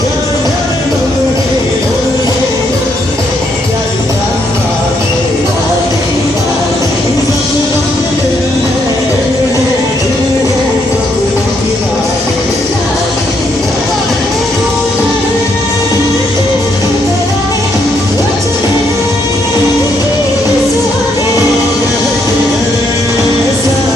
Yeah.